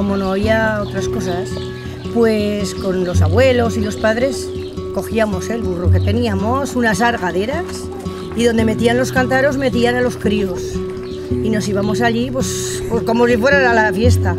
como no había otras cosas, pues con los abuelos y los padres cogíamos el burro que teníamos, unas argaderas, y donde metían los cántaros metían a los críos. Y nos íbamos allí pues, pues como si fuera la fiesta.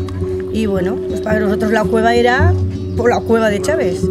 Y bueno, pues para nosotros la cueva era por la cueva de Chávez.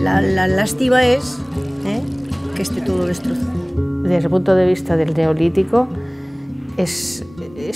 La, la lástima es ¿eh? que esté todo destrozado. Desde el punto de vista del neolítico, es,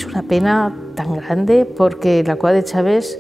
una pena tan grande porque la cueva de Chávez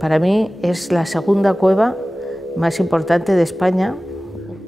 para mí es la segunda cueva más importante de España.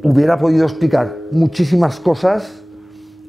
Hubiera podido explicar muchísimas cosas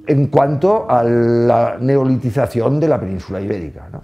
en cuanto a la neolitización de la península ibérica. ¿no?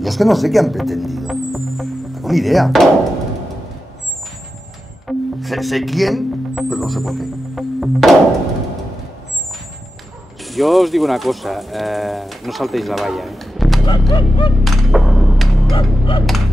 Yo es que no sé qué han pretendido. No tengo ni idea. Sé, quién, pero no sé por qué. Jo us dic una cosa, eh, no salteix la valla. Eh?